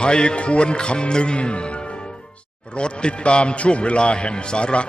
ไทยควรคำนึงโปรดติดตามช่วงเวลาแห่งสาระ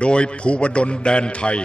โดยภูวดลแดนไทย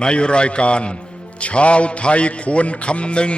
ในรายการ ชาวไทยควรคำนึง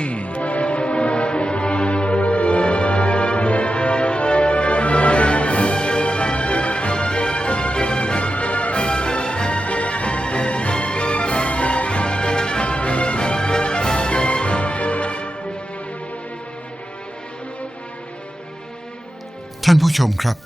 ท่านผู้ชมครับ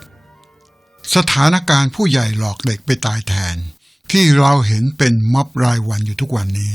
สถานการณ์ผู้ใหญ่หลอกเด็กไปตายแทน ที่เราเห็นเป็นม็อบรายวันอยู่ทุกวันนี้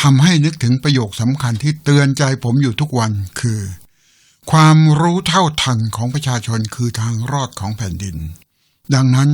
ทำให้นึกถึงประโยคสำคัญที่เตือนใจผมอยู่ทุกวันคือ ความรู้เท่าทันของประชาชนคือทางรอดของแผ่นดิน ดังนั้น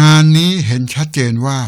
งานนี้เห็นชัดเจนว่า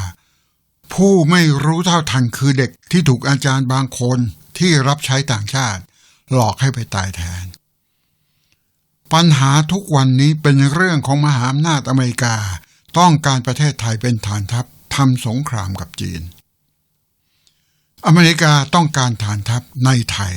ผู้ไม่รู้เท่าทันคือเด็กที่ถูกอาจารย์บางคนที่รับใช้ต่างชาติ หลอกให้ไปตายแทน ปัญหาทุกวันนี้เป็นเรื่องของมหาอำนาจอเมริกา ต้องการประเทศไทยเป็นฐานทัพทำสงครามกับจีน อเมริกาต้องการฐานทัพในไทย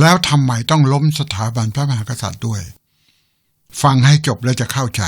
แล้วทำไมต้องล้มสถาบันพระมหากษัตริย์ด้วย ฟังให้จบแล้วจะเข้าใจ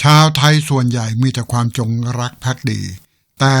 ชาวไทยส่วนใหญ่มีแต่ความจงรักภักดี แต่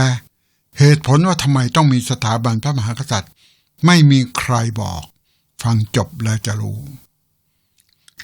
เหตุผลว่าทำไมต้องมีสถาบันพระมหากษัตริย์ ไม่มีใครบอก ฟังจบแล้วจะรู้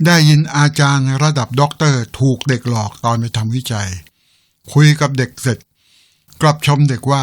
ได้ยินอาจารย์ระดับด็อกเตอร์ถูกเด็กหลอกตอนไปทำวิจัย คุยกับเด็กเสร็จ กลับชมเด็กว่า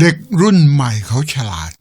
เด็กรุ่นใหม่เขาฉลาด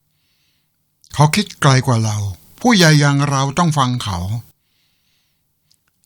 เขาคิดไกลกว่าเรา ผู้ใหญ่อย่างเราต้องฟังเขา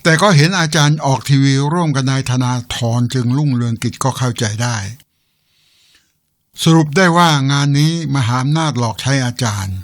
แต่ก็เห็นอาจารย์ออกทีวีร่วมกับนายธนาธรจึงรุ่งเรืองกิจก็เข้าใจได้ สรุปได้ว่างานนี้มหาอำนาจหลอกใช้อาจารย์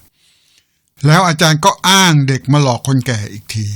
แล้วอาจารย์ก็อ้างเด็กมาหลอกคนแก่อีกที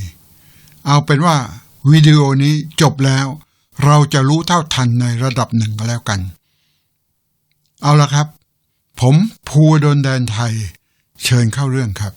เอาเป็นว่าวิดีโอนี้จบแล้ว เราจะรู้เท่าทันในระดับหนึ่งก็แล้วกัน เอาละครับ ผมภูดลแดนไทย เชิญเข้าเรื่องครับ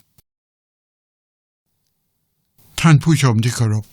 ท่านผู้ชมที่เคารพ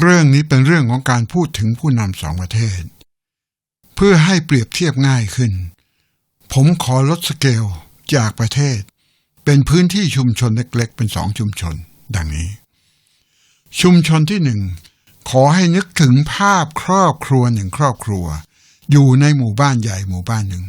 เรื่องนี้เป็นเรื่องของการพูดถึงผู้นำสองประเทศ เพื่อให้เปรียบเทียบง่ายขึ้น ผมขอลดสเกลจากประเทศ เป็นพื้นที่ชุมชนเล็กๆ เป็นสองชุมชน ดังนี้ ชุมชนที่หนึ่งขอให้นึกถึงภาพครอบครัวหนึ่งครอบครัว อยู่ในหมู่บ้านใหญ่หมู่บ้านหนึ่ง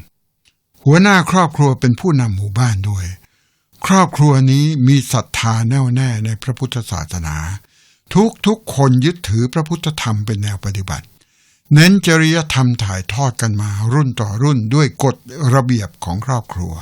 หัวหน้าครอบครัวเป็นผู้นำหมู่บ้านด้วย ครอบครัวนี้มีศรัทธาแน่วแน่ในพระพุทธศาสนา ทุกทุกคนยึดถือพระพุทธธรรมเป็นแนวปฏิบัติ เน้นจริยธรรมถ่ายทอดกันมารุ่นต่อรุ่นด้วยกฎระเบียบของครอบครัว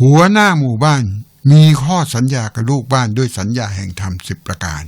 หัวหน้าหมู่บ้าน มีข้อสัญญากับลูกบ้านด้วยสัญญาแห่งธรรมสิบประการ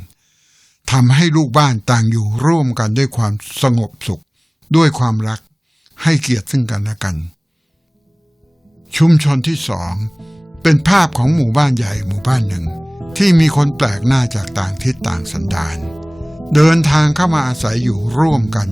ทำให้ลูกบ้านต่างอยู่ร่วมกันด้วยความสงบสุข ด้วยความรักให้เกียรติซึ่งกันและกัน ชุมชนที่สองเป็นภาพของหมู่บ้านใหญ่หมู่บ้านหนึ่ง ที่มีคนแปลกหน้าจากต่างทิศต่างสันดาน เดินทางเข้ามาอาศัยอยู่ร่วมกัน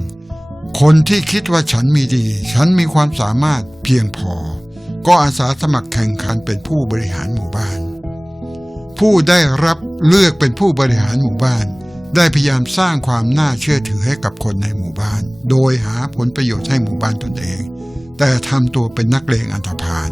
คนที่คิดว่าฉันมีดี ฉันมีความสามารถเพียงพอ ก็อาสาสมัครแข่งขันเป็นผู้บริหารหมู่บ้าน ผู้ได้รับเลือกเป็นผู้บริหารหมู่บ้าน ได้พยายามสร้างความน่าเชื่อถือให้กับคนในหมู่บ้าน โดยหาผลประโยชน์ให้หมู่บ้านตนเอง แต่ทำตัวเป็นนักเลงอันธพาล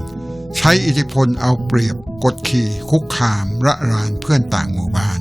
ใช้อิทธิพลเอาเปรียบกดขี่ คุกคาม ระรานเพื่อนต่างหมู่บ้าน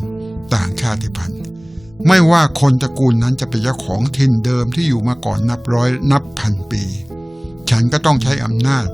ต่างชาติพันธุ์ ไม่ว่าคนตระกูลนั้นจะเป็นเจ้าของถิ่นเดิมที่อยู่มาก่อนนับร้อยนับพันปี ฉันก็ต้องใช้อำนาจ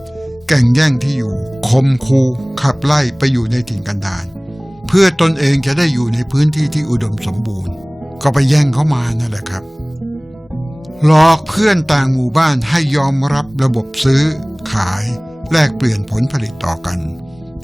แก่งแย่งที่อยู่คมคูขับไล่ไปอยู่ในถิ่นกันดารเพื่อตนเองจะได้อยู่ในพื้นที่ที่อุดมสมบูรณ์ ก็ไปแย่งเขามานั่นแหละครับ หลอกเพื่อนต่างหมู่บ้านให้ยอมรับระบบซื้อ ขายแลกเปลี่ยนผลผลิตต่อกัน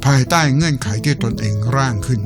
ภายใต้เงื่อนไขที่ตนเองร่างขึ้น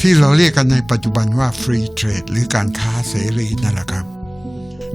ที่เราเรียกกันในปัจจุบันว่าฟรีเทรดหรือการค้าเสรีนั่นแหละครับ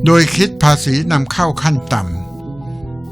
โดยคิดภาษีนำเข้าขั้นต่ำ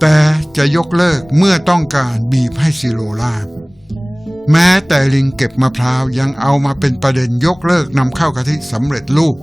แต่จะยกเลิกเมื่อต้องการบีบให้ซิโรล่าแม้แต่ลิงเก็บมะพร้าวยังเอามาเป็นประเด็นยกเลิกนำเข้ากะทิสำเร็จรูป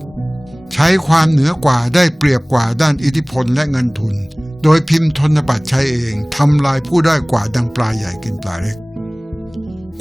ใช้ความเหนือกว่าได้เปรียบกว่าด้านอิทธิพลและเงินทุน โดยพิมพ์ธนบัตรใช้เองทำลายผู้ได้กว่าดังปลาใหญ่กินปลาเล็ก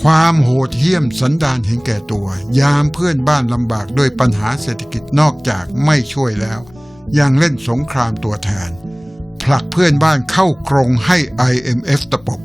ความโหดเหี้ยมสันดานเห็นแก่ตัว ยามเพื่อนบ้านลำบากด้วยปัญหาเศรษฐกิจนอกจากไม่ช่วยแล้ว ยังเล่นสงครามตัวแทน ผลักเพื่อนบ้านเข้ากรงให้ IMF ตะปบ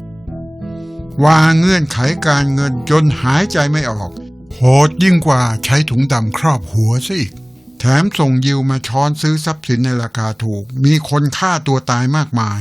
วางเงื่อนไขการเงินจนหายใจไม่ออกโโหดยิ่งกว่าใช้ถุงดำครอบหัวซะอีก แถมส่งยิวมาช้อนซื้อทรัพย์สินในราคาถูก มีคนฆ่าตัวตายมากมาย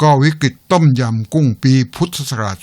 ก็วิกฤตต้มยำกุ้งปีพุทธศักราช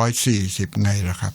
2540 ไงล่ะครับ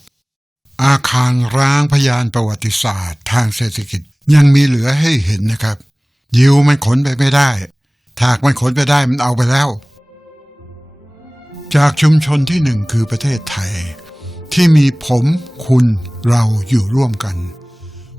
อาคารร้างพยานประวัติศาสตร์ทางเศรษฐกิจยังมีเหลือให้เห็นนะครับ ยิวมันขนไปไม่ได้ ถากมันขนไปได้มันเอาไปแล้ว จากชุมชนที่หนึ่งคือประเทศไทย ที่มีผมคุณเราอยู่ร่วมกัน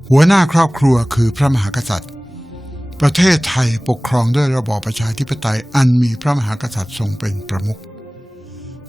หัวหน้าครอบครัวคือพระมหากษัตริย์ ประเทศไทยปกครองด้วยระบอบประชาธิปไตยอันมีพระมหากษัตริย์ทรงเป็นประมุข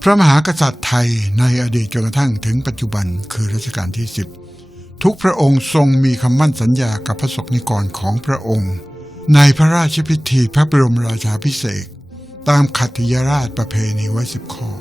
พระมหากษัตริย์ไทยในอดีตจนกระทั่งถึงปัจจุบันคือรัชกาลที่ 10 ทุกพระองค์ทรงมีคำมั่นสัญญากับพระศกนิกรของพระองค์ ในพระราชพิธีพระบรมราชาภิเศษตามขัตติยราชประเพณีไว้สิบข้อ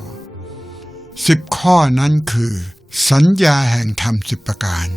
สิบข้อนั้นคือ สัญญาแห่งธรรมสิบประการ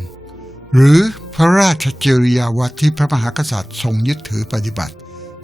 หรือพระราชจริยาวัตรที่พระมหากษัตริย์ทรงยึดถือปฏิบัติ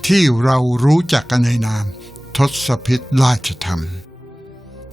ที่เรารู้จักกันในนาม ทศพิธราชธรรม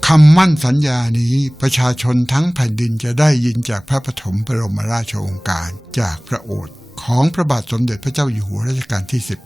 คำมั่นสัญญานี้ประชาชนทั้งแผ่นดินจะได้ยินจากพระปฐมบรมราชโองการจากพระโอษฐ์ ของพระบาทสมเด็จพระเจ้าอยู่หัวรัชกาลที่สิบ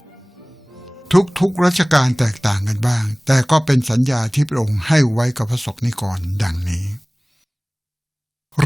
ทุกๆรัชกาลแตกต่างกันบ้าง แต่ก็เป็นสัญญาที่พระองค์ให้ไว้กับพระศกนิกรดังนี้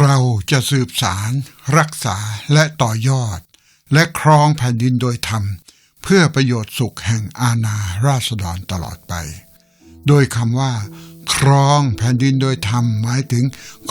เราจะสืบสาร รักษาและต่อยอด และครองแผ่นดินโดยธรรม เพื่อประโยชน์สุขแห่งอาณาราษฎรตลอดไป โดยคำว่าครองแผ่นดินโดยธรรมหมายถึง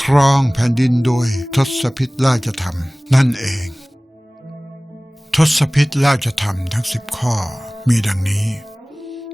ครองแผ่นดินโดยทศพิธราชธรรม นั่นเอง ทศพิธราชธรรมทั้งสิบข้อมีดังนี้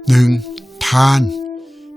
หนึ่งทาน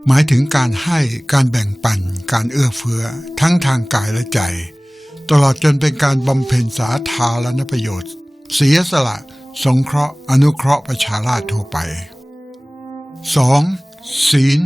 หมายถึงการให้การแบ่งปัน การเอื้อเฟื้อ ทั้งทางกายและใจ ตลอดจนเป็นการบำเพ็ญสาธารณประโยชน์ เสียสละ สงเคราะห์อนุเคราะห์ประชาราษฎร์ทั่วไป 2. ศีล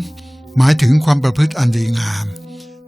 หมายถึงความประพฤติอันดีงาม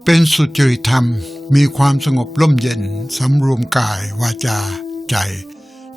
เป็นสุจริตธรรม มีความสงบร่มเย็นสำรวมกายวาจา ใจ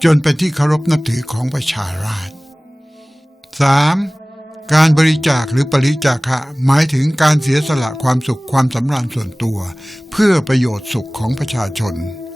จนเป็นที่เคารพนับถือของประชาราษฎร์ 3. การบริจาคหรือปริจาคะหมายถึงการเสียสละความสุขความสำราญส่วนตัว เพื่อประโยชน์สุขของประชาชน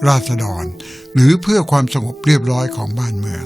ราษฎร หรือเพื่อความสงบเรียบร้อยของบ้านเมือง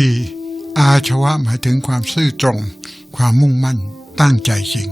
4. อาชวะหมายถึงความซื่อตรง ความมุ่งมั่น ตั้งใจจริง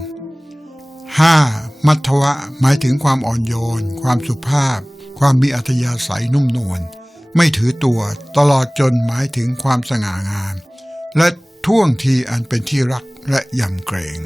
5. มัทวะหมายถึงความอ่อนโยน ความสุภาพ ความมีอัธยาศัยนุ่มนวล ไม่ถือตัวตลอดจนหมายถึงความสง่างาม และท่วงทีอันเป็นที่รักและยำเกรง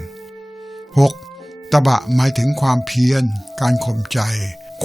6. ตบะหมายถึงความเพียร การข่มใจ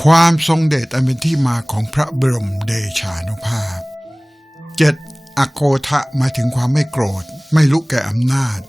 ความทรงเดชอันเป็นที่มาของพระบรมเดชานุภาพ 7. อโกทะหมายถึงความไม่โกรธ ไม่ลุกแก่อำนาจ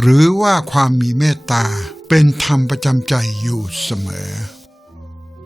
หรือว่าความมีเมตตาเป็นธรรมประจำใจอยู่เสมอ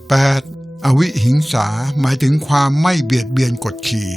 8. อวิหิงสาหมายถึงความไม่เบียดเบียนกดขี่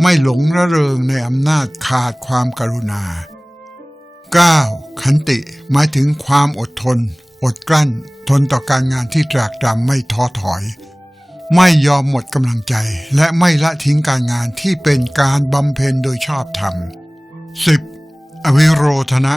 ไม่หลงระเริงในอำนาจขาดความกรุณา 9. ขันติหมายถึงความอดทน อดกลั้น ทนต่อการงานที่ตรากตรำไม่ท้อถอย ไม่ยอมหมดกำลังใจ และไม่ละทิ้งการงานที่เป็นการบำเพ็ญโดยชอบธรรม 10. อวิโรธนะ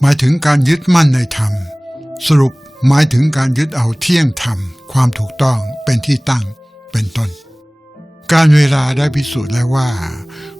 หมายถึงการยึดมั่นในธรรม สรุปหมายถึงการยึดเอาเที่ยงธรรม ความถูกต้อง เป็นที่ตั้งเป็นต้น การเวลาได้พิสูจน์แล้วว่า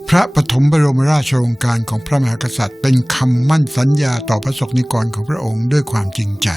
พระปฐมบรมราชโองการของพระมหากษัตริย์ เป็นคำมั่นสัญญาต่อพระสกนิกรของพระองค์ด้วยความจริงใจ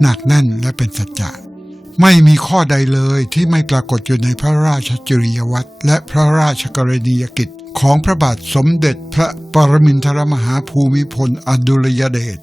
หนักแน่นและเป็นสัจจะไม่มีข้อใดเลยที่ไม่ปรากฏอยู่ในพระราชจริยวัตรและพระราชกรณียกิจของพระบาทสมเด็จพระปรมินทรมหาภูมิพลอดุลยเดช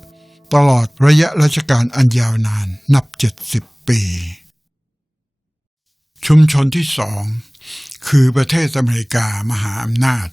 ตลอดระยะราชการอันยาวนานนับเจ็ดสิบปี ชุมชนที่สองคือประเทศอเมริกามหาอำนาจ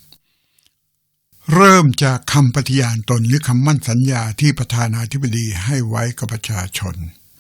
เริ่มจากคำปฏิญาณตนหรือคำมั่นสัญญาที่ประธานาธิบดีให้ไว้กับประชาชน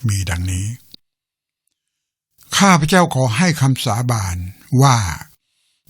มีดังนี้ ข้าพเจ้าขอให้คำสาบานว่า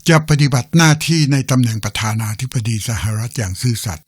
จะปฏิบัติหน้าที่ในตำแหน่งประธานาธิบดีสหรัฐอย่างซื่อสัตย์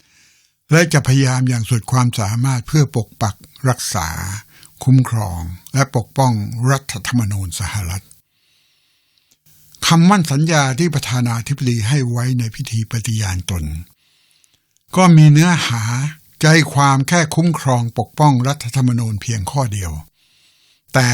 และจะพยายามอย่างสุดความสามารถเพื่อปกปักรักษา คุ้มครองและปกป้องรัฐธรรมนูญสหรัฐ คำมั่นสัญญาที่ประธานาธิบดีให้ไว้ในพิธีปฏิญาณตน ก็มีเนื้อหาใจความแค่คุ้มครองปกป้องรัฐธรรมนูญเพียงข้อเดียว แต่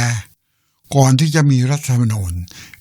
ก่อนที่จะมีรัฐธรรมนูญ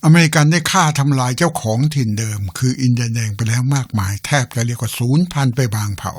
อเมริกันได้ฆ่าทำลายเจ้าของถิ่นเดิม คืออินเดียแดงไปแล้วมากมาย แทบจะเรียกว่าศูนย์พันไปบางเผ่า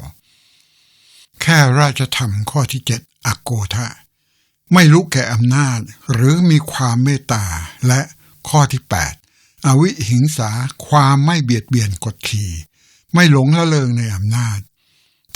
แค่ราชธรรมข้อที่เจ็ดอโกธาไม่รู้แก่อำนาจหรือมีความเมตตาและข้อที่ 8 อวิหิงสาความไม่เบียดเบียนกดขี่ ไม่หลงละเลงในอำนาจ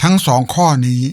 ทั้งสองข้อนี้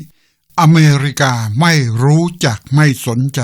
อเมริกาไม่รู้จักไม่สนใจ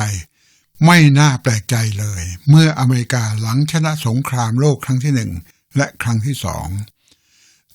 ไม่น่าแปลกใจเลย เมื่ออเมริกาหลังชนะสงครามโลกครั้งที่หนึ่งและครั้งที่สอง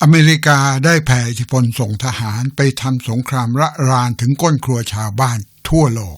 อเมริกาได้แผ่อิทธิพลส่งทหารไปทำสงครามระรานถึงก้นครัวชาวบ้านทั่วโลก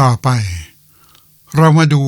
ต่อไป เรามาดู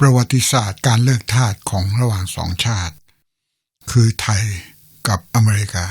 ประวัติศาสตร์การเลิกทาสของระหว่างสองชาติ คือไทยกับอเมริกา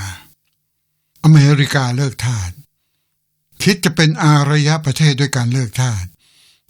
อเมริกาเลิกทาสคิดจะเป็นอารยะประเทศด้วยการเลิกทาส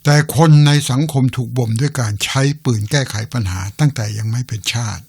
แต่คนในสังคมถูกบ่มด้วยการใช้ปืนแก้ไขปัญหาตั้งแต่ยังไม่เป็นชาติ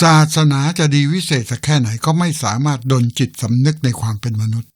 ศาสนาจะดีวิเศษสักแค่ไหนก็ไม่สามารถดลจิตสำนึกในความเป็นมนุษย์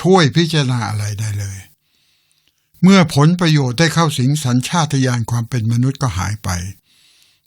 ช่วยพิจารณาอะไรได้เลย เมื่อผลประโยชน์ได้เข้าสิงสัญชาตญาณความเป็นมนุษย์ก็หายไป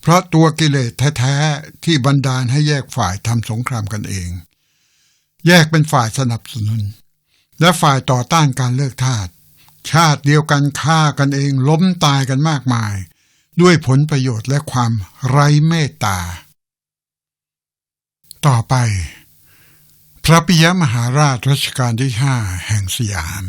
เพราะตัวกิเลสแท้ๆที่บันดาลให้แยกฝ่ายทำสงครามกันเอง แยกเป็นฝ่ายสนับสนุน และฝ่ายต่อต้านการเลิกทาสชาติเดียวกันฆ่ากันเองล้มตายกันมากมาย ด้วยผลประโยชน์และความไร้เมตตา ต่อไป พระปิยมหาราชรัชกาลที่ห้าแห่งสยาม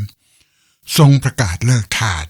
ทรงประกาศเลิกทาส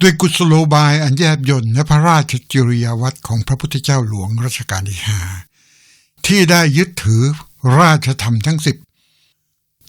ด้วยกุศโลบายอันแยบยนต์และพระราชจริยวัตรของพระพุทธเจ้าหลวงรัชกาลที่ห้าที่ได้ยึดถือราชธรรมทั้งสิบ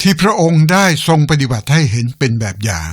ที่พระองค์ได้ทรงปฏิบัติให้เห็นเป็นแบบอย่าง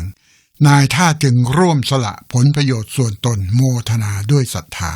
นายท่าจึงร่วมสละผลประโยชน์ส่วนตนโมทนาด้วยศรัทธา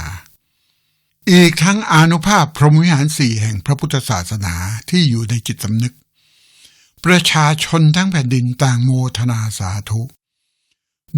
อีกทั้งอนุภาพพรหมวิหารสี่แห่งพระพุทธศาสนาที่อยู่ในจิตสำนึก ประชาชนทั้งแผ่นดินต่างโมทนาสาธุ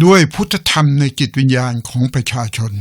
ด้วยพุทธธรรมในจิตวิญญาณของประชาชน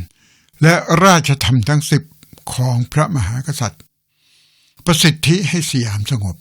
และราชธรรมทั้งสิบของพระมหากษัตริย์ ประสิทธิให้สยามสงบ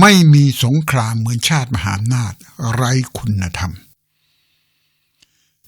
ไม่มีสงครามเหมือนชาติมหาอำนาจไร้คุณธรรม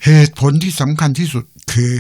เหตุผลที่สำคัญที่สุดคือ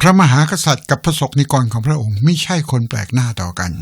พระมหากษัตริย์กับพระศกนิกรของพระองค์ไม่ใช่คนแปลกหน้าต่อกัน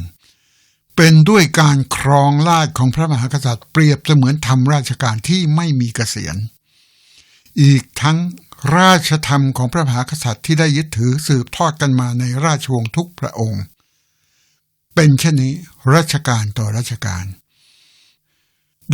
เป็นด้วยการครองราชของพระมหากษัตริย์ เปรียบเสมือนทำราชการที่ไม่มีเกษียณ อีกทั้งราชธรรมของพระมหากษัตริย์ที่ได้ยึดถือสืบทอดกันมาในราชวงศ์ทุกพระองค์ เป็นเช่นนี้รัชการต่อรัชการ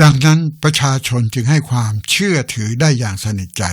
ดังนั้นประชาชนจึงให้ความเชื่อถือได้อย่างสนิทใจ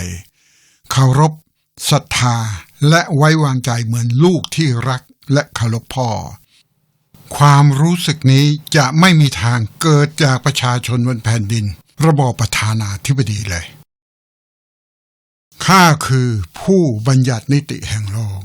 เคารพศรัทธาและไว้วางใจเหมือนลูกที่รักและเคารพพ่อ ความรู้สึกนี้จะไม่มีทางเกิดจากประชาชนบนแผ่นดิน ระบอบประธานาธิบดีเลย ข้าคือผู้บัญญัตินิติแห่งโลก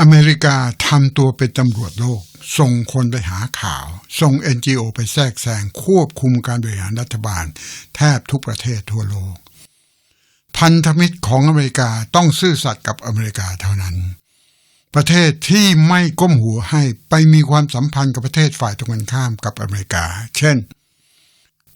อเมริกาทำตัวเป็นตำรวจโลก ส่งคนไปหาข่าว ส่ง NGO ไปแทรกแซงควบคุมการบริหารรัฐบาล แทบทุกประเทศทั่วโลก พันธมิตรของอเมริกาต้องซื่อสัตย์กับอเมริกาเท่านั้น ประเทศที่ไม่ก้มหัวให้ไปมีความสัมพันธ์กับประเทศฝ่ายตรงกันข้ามกับอเมริกา เช่น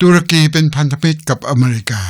ตุรกีเป็นพันธมิตรกับอเมริกา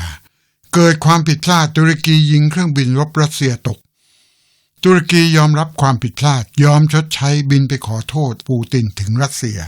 เกิดความผิดพลาดตุรกียิงเครื่องบินรบรัสเซียตก ตุรกียอมรับความผิดพลาดยอมชดใช้บินไปขอโทษปูตินถึงรัสเซีย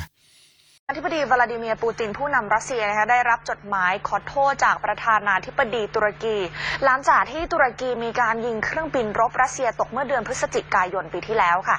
อธิบดีวลาดิเมียร์ปูตินผู้นำรัสเซียนะคะได้รับจดหมายขอโทษจากประธานาธิบดีตุรกี หลังจากที่ตุรกีมีการยิงเครื่องบินรบรัสเซียตกเมื่อเดือนพฤศจิกายนปีที่แล้วค่ะ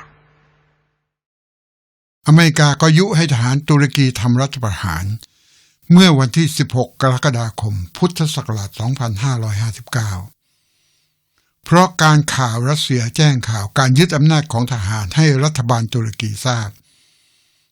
อเมริกาก็ยุให้ทหารตุรกีทำรัฐประหาร เมื่อวันที่ 16 กรกฎาคม พุทธศักราช 2559 เพราะการข่าวรัสเซียแจ้งข่าวการยึดอำนาจของทหารให้รัฐบาลตุรกีทราบ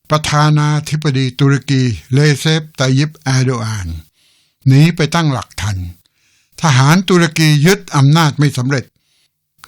ประธานาธิบดีตุรกีเลเซปตายิปแอโดอานหนีไปตั้งหลักทัน ทหารตุรกียึดอำนาจไม่สำเร็จ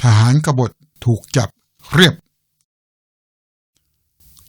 ทหารกบฏถูกจับเรียบ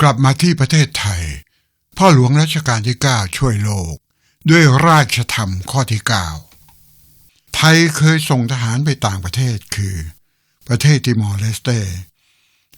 กลับมาที่ประเทศไทย พ่อหลวงรัชกาลที่ 9 ช่วยโลก ด้วยราชธรรมข้อที่ 9 ไทยเคยส่งทหารไปต่างประเทศคือ ประเทศติมอร์เลสเต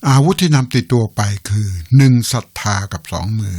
อาวุธที่นำติดตัวไปคือหนึ่งศรัทธากับสองมือ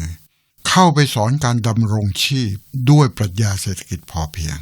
เข้าไปสอนการดำรงชีพด้วยปรัชญาเศรษฐกิจพอเพียง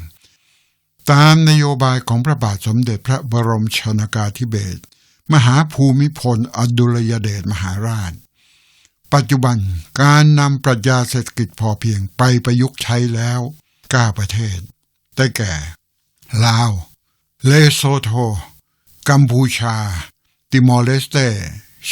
ตามนโยบายของพระบาทสมเด็จพระบรมชนากาธิเบศรมหาภูมิพลอดุลยเดชมหาราช ปัจจุบันการนำปรัชญาเศรษฐกิจพอเพียงไปประยุกต์ใช้แล้ว9ประเทศ ได้แก่ ลาว เลโซโท กัมพูชา ติมอร์เลสเต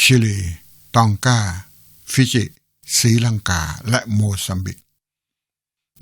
ชิลี ตองกา ฟิจิศรีลังกา และโมซัมบิก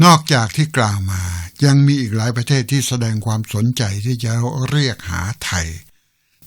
นอกจากที่กล่าวมายังมีอีกหลายประเทศที่แสดงความสนใจที่จะเรียกหาไทย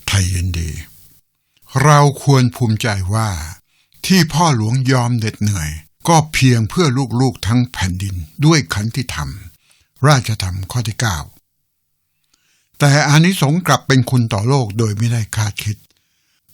ไทยยินดี เราควรภูมิใจว่า ที่พ่อหลวงยอมเหน็ดเหนื่อย ก็เพียงเพื่อลูกๆทั้งแผ่นดินด้วยขันติธรรม ราชธรรมข้อที่ 9 แต่อานิสงส์กลับเป็นคุณต่อโลกโดยไม่ได้คาดคิด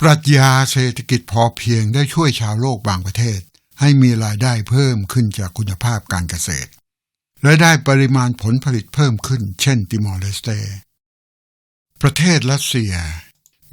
ปรัชญาเศรษฐกิจพอเพียงได้ช่วยชาวโลกบางประเทศ ให้มีรายได้เพิ่มขึ้นจากคุณภาพการเกษตร และได้ปริมาณผลผลิตเพิ่มขึ้น เช่นติมอร์เลสเต ประเทศรัสเซีย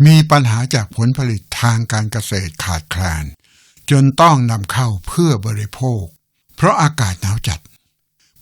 มีปัญหาจากผลผลิตทางการเกษตรขาดแคลน จนต้องนำเข้าเพื่อบริโภค เพราะอากาศหนาวจัด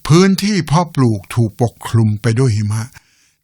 พื้นที่เพาะปลูกถูกปกคลุมไปด้วยหิมะ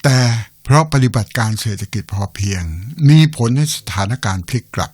แต่ เพราะปฏิบัติการเศรษฐกิจพอเพียง มีผลให้สถานการณ์พลิกกลับ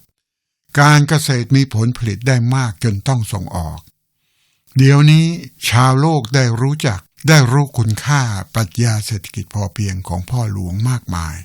การเกษตรมีผลผลิตได้มากจนต้องส่งออก เดี๋ยวนี้ชาวโลกได้รู้จักได้รู้คุณค่าปรัชญาเศรษฐกิจพอเพียงของพ่อหลวงมากมาย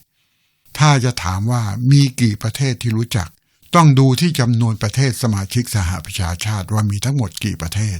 ถ้าจะถามว่ามีกี่ประเทศที่รู้จัก ต้องดูที่จำนวนประเทศสมาชิกสหประชาชาติว่ามีทั้งหมดกี่ประเทศ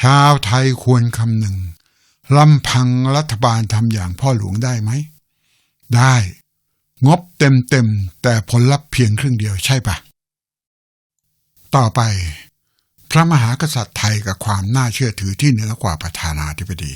ชาวไทยควรคำหนึ่ง ลำพังรัฐบาลทำอย่างพ่อหลวงได้ไหม ได้ งบเต็มเต็มๆแต่ผลลัพธ์เพียงครึ่งเดียวใช่ปะต่อไป พระมหากษัตริย์ไทยกับความน่าเชื่อถือที่เหนือกว่าประธานาธิบดี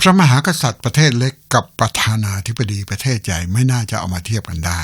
พระมหากษัตริย์ประเทศเล็กกับประธานาธิบดีประเทศใหญ่ไม่น่าจะเอามาเทียบกันได้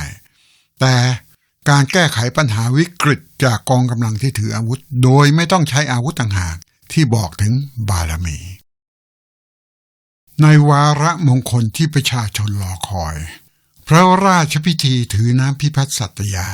แต่การแก้ไขปัญหาวิกฤตจากกองกำลังที่ถืออาวุธ โดยไม่ต้องใช้อาวุธต่างหากที่บอกถึงบารมี ในวาระมงคลที่ประชาชนรอคอย พระราชพิธีถือน้ำพิพัฒน์สัตยา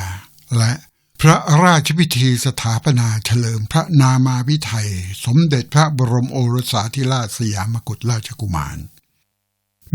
และพระราชพิธีสถาปนาเฉลิมพระนามาวิไทย สมเด็จพระบรมโอรสาธิราชสยามกุฎราชกุมาร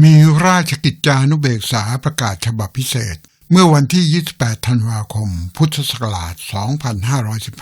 มีราชกิจจานุเบกษาประกาศฉบับพิเศษ เมื่อวันที่ 28 ธันวาคม พุทธศักราช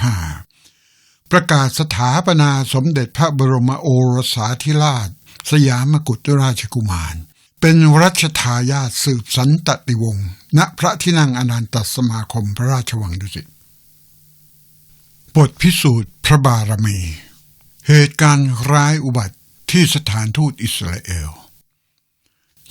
2515 ประกาศสถาปนาสมเด็จพระบรมโอรสาธิราช สยามกุฎราชกุมาร เป็นรัชทายาทสืบสันตติวงศ์ณพระที่นั่งอนันตสมาคมพระราชวังดุสิตบทพิสูจน์พระบารมี เหตุการณ์ร้ายอุบัติที่สถานทูตอิสราเอล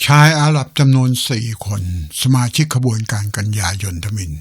ชายอาหรับจำนวนสี่คน สมาชิกขบวนการกันยายนทมิน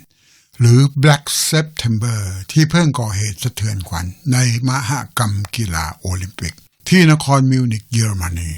หรือ Black September ที่เพิ่งก่อเหตุสะเทือนขวัญในมหกรรมกีฬาโอลิมปิก ที่นครมิวนิกเยอรมนี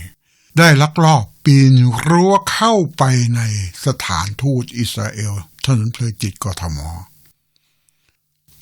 ได้ลักลอบปีนรั้วเข้าไปในสถานทูตอิสราเอลถนนเพลจิตกทม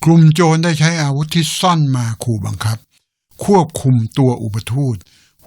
กลุ่มโจรได้ใช้อาวุธที่ซ่อนมาขู่บังคับ ควบคุมตัวอุปทูต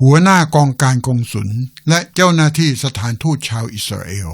หัวหน้ากองการกองสุลและเจ้าหน้าที่สถานทูตชาวอิสราเอล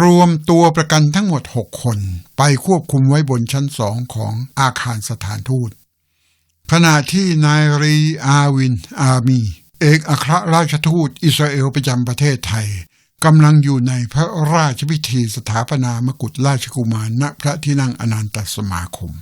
รวมตัวประกันทั้งหมด 6 คน ไปควบคุมไว้บนชั้นสองของอาคารสถานทูต ขณะที่นายรีอาวินอามี เอกอัครราชทูตอิสราเอลประจำประเทศไทยกำลังอยู่ในพระราชพิธีสถาปนามกุฎราชกุมารณพระที่นั่งอนันตสมาคม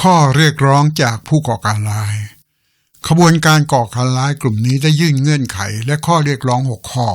ข้อเรียกร้องจากผู้ก่อการร้าย ขบวนการก่อการร้ายกลุ่มนี้ได้ยื่นเงื่อนไขและข้อเรียกร้องหกข้อ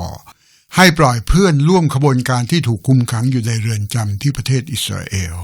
ให้ปล่อยเพื่อนร่วมขบวนการที่ถูกคุมขังอยู่ในเรือนจำที่ประเทศอิสราเอล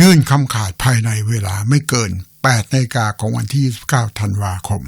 ยื่นคำขาดภายในเวลาไม่เกิน8นาฬิกาของวันที่ 29 ธันวาคม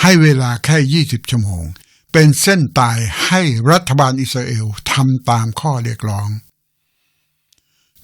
ให้เวลาแค่ 20 ชั่วโมง เป็นเส้นตายให้รัฐบาลอิสราเอลทำตามข้อเรียกร้อง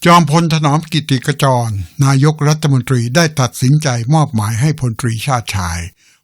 จอมพลถนอมกิติกจร นายกรัฐมนตรีได้ตัดสินใจมอบหมายให้พลตรีชาติชาย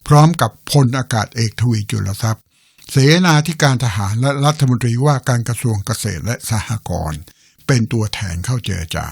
พร้อมกับพลอากาศเอกทวีจุลทรัพย์ เสนาธิการทหารและรัฐมนตรีว่าการกระทรวงเกษตรและสหกรณ์เป็นตัวแทนเข้าเจรจา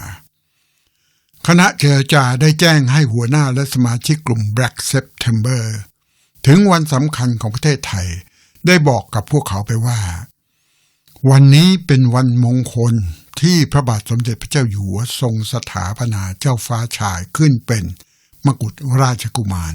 คณะเจรจาได้แจ้งให้หัวหน้าและสมาชิกกลุ่ม Black September ถึงวันสำคัญของประเทศไทย ได้บอกกับพวกเขาไปว่า วันนี้เป็นวันมงคลที่พระบาทสมเด็จพระเจ้าอยู่หัวทรงสถาปนาเจ้าฟ้าชายขึ้นเป็นมกุฎราชกุมาร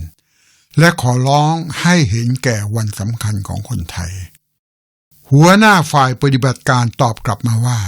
และขอร้องให้เห็นแก่วันสำคัญของคนไทย หัวหน้าฝ่ายปฏิบัติการตอบกลับมาว่า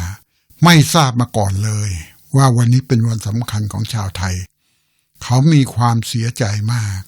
ไม่ทราบมาก่อนเลย ว่าวันนี้เป็นวันสำคัญของชาวไทย เขามีความเสียใจมาก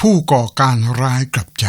ผู้ก่อการร้ายกลับใจ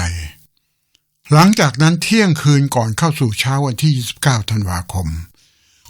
หลังจากนั้นเที่ยงคืนก่อนเข้าสู่เช้าวันที่ 29 ธันวาคม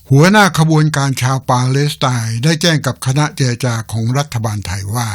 หัวหน้าขบวนการชาวปาเลสไตน์ได้แจ้งกับคณะเจรจาของรัฐบาลไทยว่า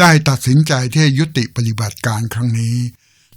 ได้ตัดสินใจที่ยุติปฏิบัติการครั้งนี้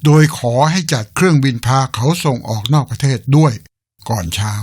โดยขอให้จัดเครื่องบินพาเขาส่งออกนอกประเทศด้วย ก่อนเช้า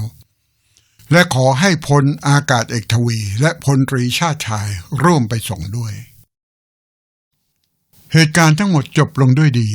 และขอให้พลอากาศเอกทวี และพลตรีชาติชายร่วมไปส่งด้วย เหตุการณ์ทั้งหมดจบลงด้วยดี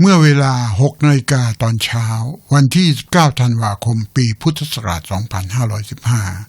เมื่อเวลา6นาฬิกาตอนเช้า วันที่9ธันวาคมปีพุทธศักราช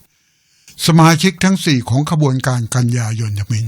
2515 สมาชิกทั้งสี่ของขบวนการกันยายนยมิน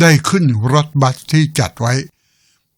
ได้ขึ้นรถบัสที่จัดไว้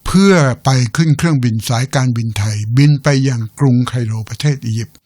เพื่อไปขึ้นเครื่องบินสายการบินไทยบินไปยังกรุงไคโรประเทศอียิปต์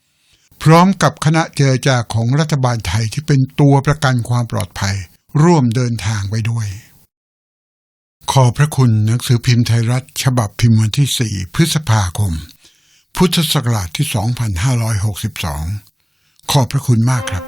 พร้อมกับคณะเจรจาของรัฐบาลไทยที่เป็นตัวประกันความปลอดภัย ร่วมเดินทางไปด้วย ขอพระคุณหนังสือพิมพ์ไทยรัฐ ฉบับพิมพ์วันที่ 4 พฤษภาคม พุทธศักราชที่ 2562 ขอบพระคุณมากครับ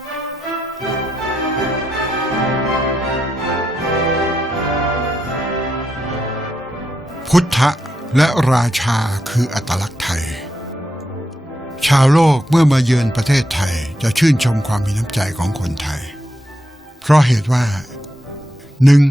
พุทธและราชาคืออัตลักษณ์ไทย ชาวโลกเมื่อมาเยือนประเทศไทยจะชื่นชมความมีน้ำใจของคนไทย เพราะเหตุว่าหนึ่ง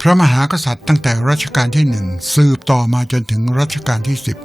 พระมหากษัตริย์ตั้งแต่รัชกาลที่หนึ่งสืบต่อมาจนถึงรัชกาลที่สิบ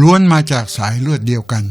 ล้วนมาจากสายเลือดเดียวกัน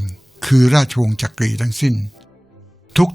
คือราชวงศ์จักรีทั้งสิ้น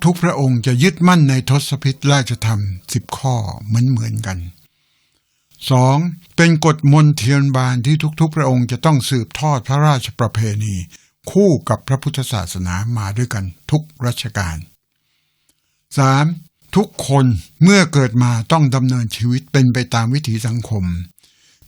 ทุกๆพระองค์จะยึดมั่นในทศพิธราชธรรมสิบข้อเหมือนเหมือนๆกันสอง เป็นกฎมนเทียนบานที่ทุกๆ พระองค์จะต้องสืบทอดพระราชประเพณี คู่กับพระพุทธศาสนามาด้วยกันทุกรัชกาล 3. ทุกคนเมื่อเกิดมาต้องดำเนินชีวิตเป็นไปตามวิถีสังคม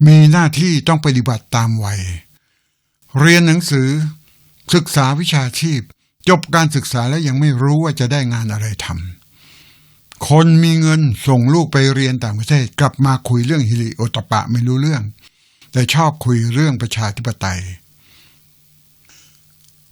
มีหน้าที่ต้องปฏิบัติตามวัย เรียนหนังสือ ศึกษาวิชาชีพ จบการศึกษาแล้วยังไม่รู้ว่าจะได้งานอะไรทำ คนมีเงินส่งลูกไปเรียนต่างประเทศกลับมาคุยเรื่องฮิริโอตปะไม่รู้เรื่อง แต่ชอบคุยเรื่องประชาธิปไตย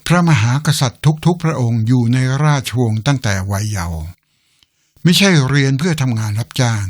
พระมหากษัตริย์ทุกๆ พระองค์อยู่ในราชวงศ์ตั้งแต่วัยเยาว์ไม่ใช่เรียนเพื่อทำงานรับจ้าง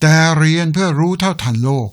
แต่เรียนเพื่อรู้เท่าทันโลก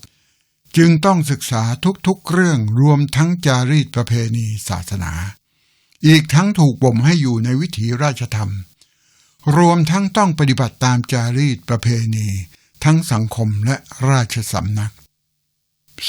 จึงต้องศึกษาทุกๆ เรื่องรวมทั้งจารีตประเพณีศาสนา อีกทั้งถูกบ่มให้อยู่ในวิถีราชธรรม รวมทั้งต้องปฏิบัติตามจารีตประเพณี ทั้งสังคมและราชสำนัก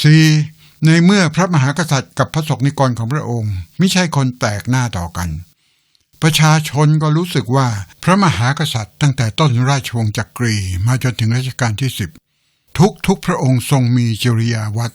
4. ในเมื่อพระมหากษัตริย์กับพระศกนิกรของพระองค์ไม่ใช่คนแปลกหน้าต่อกัน ประชาชนก็รู้สึกว่าพระมหากษัตริย์ตั้งแต่ต้นราชวงศ์จักรีมาจนถึงรัชกาลที่สิบทุกทุกพระองค์ทรงมีจริยาวัด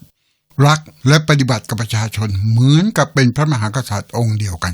รักและปฏิบัติกับประชาชนเหมือนกับเป็นพระมหากษัตริย์องค์เดียวกัน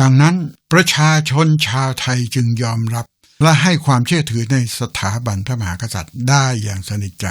ดังนั้นประชาชนชาวไทยจึงยอมรับ และให้ความเชื่อถือในสถาบันพระมหากษัตริย์ได้อย่างสนิทใจ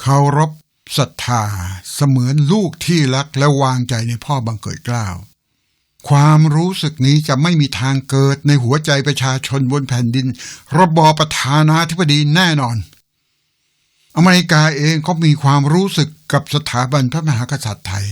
เคารพศรัทธาเสมือนลูกที่รักและวางใจในพ่อบังเกิดเกล้าความรู้สึกนี้จะไม่มีทางเกิดในหัวใจประชาชนบนแผ่นดิน ระบอบประธานาธิบดีแน่นอน อเมริกาเองก็มีความรู้สึกกับสถาบันพระมหากษัตริย์ไทย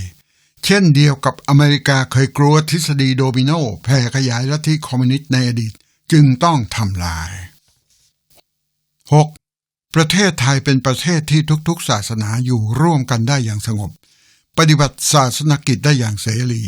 เช่นเดียวกับอเมริกาเคยกลัวทฤษฎีโดมิโนแผ่ขยายลัทธิคอมมิวนิสต์ในอดีตจึงต้องทำลาย 6. ประเทศไทยเป็นประเทศที่ทุกๆ ศาสนาอยู่ร่วมกันได้อย่างสงบ ปฏิบัติศาสนกิจได้อย่างเสรี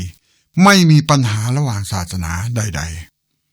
ไม่มีปัญหาระหว่างศาสนาใด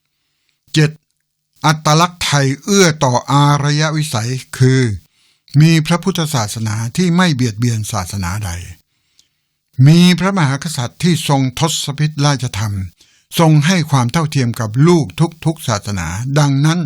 ๆ 7. อัตลักษณ์ไทยเอื้อต่ออารยวิสัยคือ มีพระพุทธศาสนาที่ไม่เบียดเบียนศาสนาใด มีพระมหากษัตริย์ที่ทรงทศพิธราชธรรม ทรงให้ความเท่าเทียมกับลูกทุกๆศาสนา ดังนั้น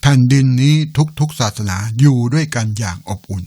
แผ่นดินนี้ทุกๆศาสนาอยู่ด้วยกันอย่างอบอุ่น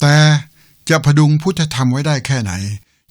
แต่จะพดุงพุทธธรรมไว้ได้แค่ไหน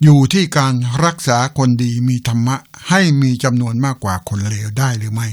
อยู่ที่การรักษาคนดีมีธรรมะ ให้มีจำนวนมากกว่าคนเลวได้หรือไม่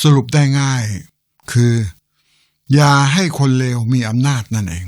สรุปได้ง่าย คือ อย่าให้คนเลวมีอำนาจนั่นเอง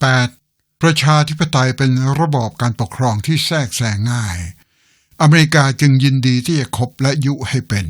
8. ประชาธิปไตยเป็นระบอบการปกครองที่แทรกแซงง่าย อเมริกาจึงยินดีที่จะคบและยุให้เป็น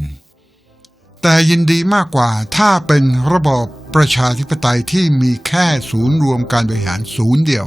แต่ยินดีมากกว่าถ้าเป็นระบอบประชาธิปไตยที่มีแค่ศูนย์รวมการบริหารศูนย์เดียว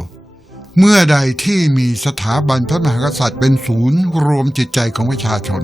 เมื่อใดที่มีสถาบันพระมหากษัตริย์เป็นศูนย์รวมจิตใจของประชาชน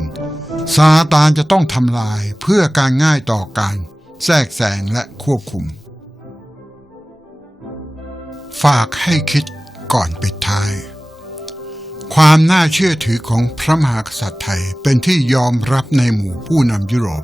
ซาตานจะต้องทำลายเพื่อการง่ายต่อการแทรกแซงและควบคุม ฝากให้คิดก่อนปิดท้าย ความน่าเชื่อถือของพระมหากษัตริย์ไทยเป็นที่ยอมรับในหมู่ผู้นำยุโรป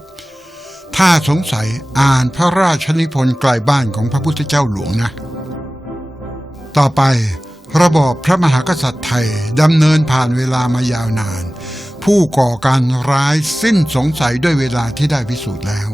ถ้าสงสัยอ่านพระราชนิพนธ์ไกลบ้านของพระพุทธเจ้าหลวงนะ ต่อไประบอบพระมหากษัตริย์ไทยดำเนินผ่านเวลามายาวนาน ผู้ก่อการร้ายสิ้นสงสัยด้วยเวลาที่ได้พิสูจน์แล้ว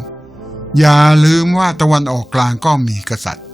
อย่าลืมว่าตะวันออกกลางก็มีกษัตริย์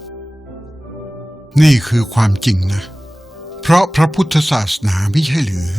นี่คือความจริงนะ เพราะพระพุทธศาสนาไม่ใช่หรือ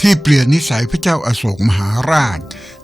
ที่เปลี่ยนนิสัยพระเจ้าอาโศกมหาราช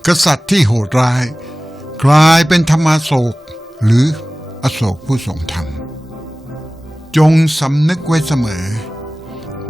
กษัตริย์ที่โหดร้าย กลายเป็นธรรมาโศก หรืออโศกผู้ทรงธรรม จงสำนึกไว้เสมอ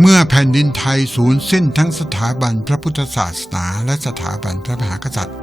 เมื่อแผ่นดินไทยสูญสิ้นทั้งสถาบันพระพุทธศาสนา และสถาบันพระมหากษัตริย์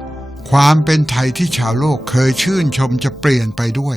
ความเป็นไทยที่ชาวโลกเคยชื่นชมจะเปลี่ยนไปด้วย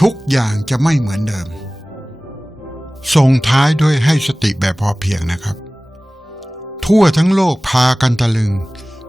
ทุกอย่างจะไม่เหมือนเดิม ส่งท้ายด้วยให้สติแบบพอเพียงนะครับ ทั่วทั้งโลกพากันตะลึง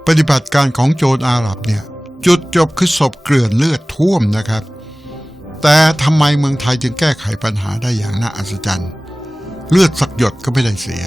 ปฏิบัติการของโจรอาหรับเนี่ย จุดจบคือศพเกลื่อนเลือดท่วมนะครับ แต่ทำไมเมืองไทยจึงแก้ไขปัญหาได้อย่างน่าอัศจรรย์ เลือดสักหยดก็ไม่ได้เสีย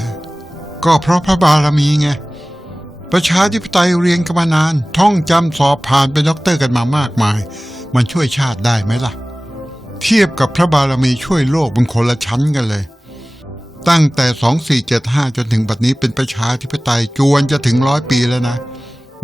ก็เพราะพระบารมีไงประชาธิปไตยเรียนกันมานาน ท่องจำสอบผ่านเป็นด็อกเตอร์กันมามากมาย มันช่วยชาติได้ไหมล่ะ เทียบกับพระบารมีช่วยโลกมันคนละชั้นกันเลย ตั้งแต่ 2475 จนถึงบัดนี้เป็นประชาธิปไตยจวนจะถึงร้อยปีแล้วนะ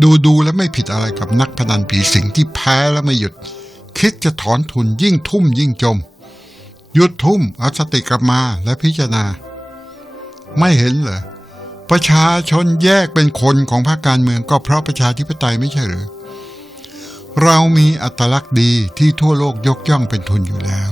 ดูดูแล้วไม่ผิดอะไรกับนักพนันผีสิงที่แพ้แล้วไม่หยุด คิดจะถอนทุนยิ่งทุ่มยิ่งจม หยุดทุ่มเอาสติกลับมาและพิจารณา ไม่เห็นเหรอประชาชนแยกเป็นคนของภาคการเมืองก็เพราะประชาธิปไตยไม่ใช่หรือ เรามีอัตลักษณ์ดีที่ทั่วโลกยกย่องเป็นทุนอยู่แล้ว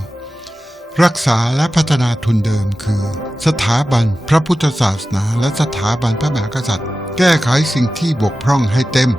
รักษาและพัฒนาทุนเดิมคือ สถาบันพระพุทธศาสนา และสถาบันพระมหากษัตริย์ แก้ไขสิ่งที่บกพร่องให้เต็ม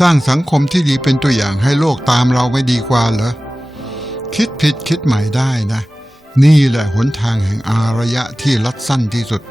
สร้างสังคมที่ดีเป็นตัวอย่างให้โลกตามเราไม่ดีกว่าเหรอคิดผิดคิดใหม่ได้นะ นี่แหละหนทางแห่งอารยะที่ลัดสั้นที่สุด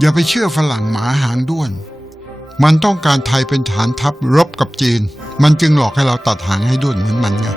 อย่าไปเชื่อฝรั่งหมาหางด้วน มันต้องการไทยเป็นฐานทัพรบกับจีน มันจึงหลอกให้เราตัดหางให้ด้วนเหมือนมันไง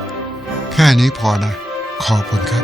แค่นี้พอนะ ขอบคุณครับ